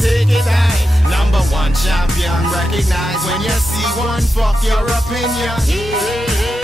take it high. Number one champion, recognize when you see one, fuck your opinion.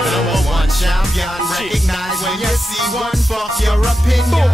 Number one champion, recognize when you see one, fuck your opinion.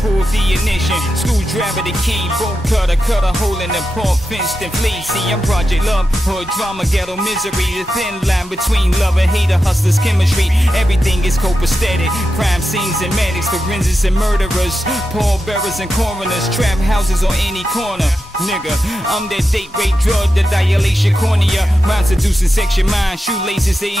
Pull the screwdriver the key, bolt cutter, cut a hole in the park fence, then flee. See, I'm Project Love, hood drama, ghetto misery, the thin line between love and hater, hustlers, chemistry. Everything is copacetic, crime scenes and medics, forensics and murderers, pallbearers and coroners, trap houses on any corner. Nigga, I'm that date rape drug, the dilation cornea, mind seducing section mind, shoelaces they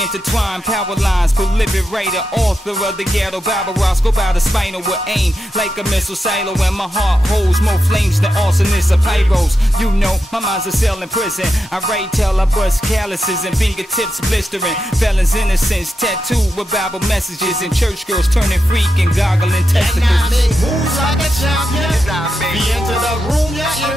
intertwine, power lines, prolific writer, author of the ghetto Bible go by the spinal with aim? Like a missile silo, and my heart holds more flames than awesomeness of pyros. You know, my mind's a cell in prison. I write till I bust calluses and fingertips blistering. Felons' innocence tattooed with Bible messages, and church girls turning freak and goggling And now testicles. they moves like a champion. Nah, man. Be into the room, yeah, in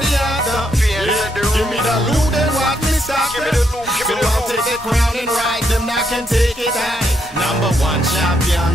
the other. Be into Give me the loot and watch me stop it. me them. the loot, So I'll take the crown and ride them, I can take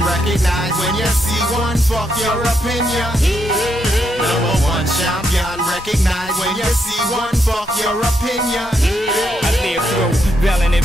recognize when you see one, fuck your opinion. Number one champion, recognize when you see one, fuck your opinion.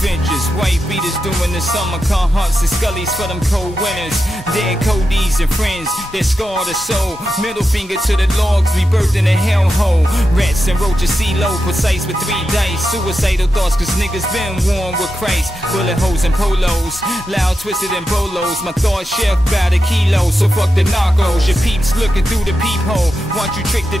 Adventures. White beaters doing the summer car hearts and scullies for them cold winters. Dead Cody's and friends that scar the soul. Middle finger to the logs, rebirthed in a hellhole. Rats and roaches, Cee-lo, precise with three dice. Suicidal thoughts, cause niggas been worn with Christ. Bullet holes and polos, loud twisted and bolos. My thoughts shift by the kilo, so fuck the narcos. Your peeps looking through the peephole. Want you trick the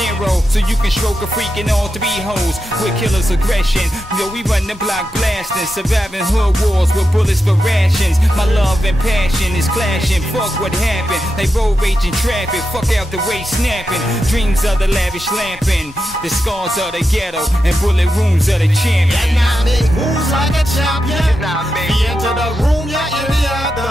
Nero, so you can stroke a freak in all three holes. With killer's aggression, yo, we run the block blasting. Surviving hood wars with bullets for rations. My love and passion is clashing. Fuck what happened. They road rage and traffic. Fuck out the way snapping. Dreams of the lavish lamping. The scars of the ghetto and bullet wounds of the And champion. now make moves like a champion. Nah, man. Be into the room, yeah, in the other.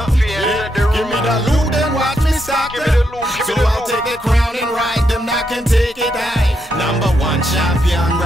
Be into the Give me the loot and watch me stop Give me them. the loot, give So I'll take the crown and ride them, I can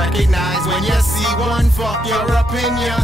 recognize when you see one, fuck your opinion.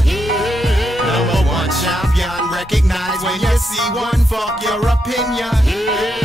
Number one champion, recognize when you see one, fuck your opinion.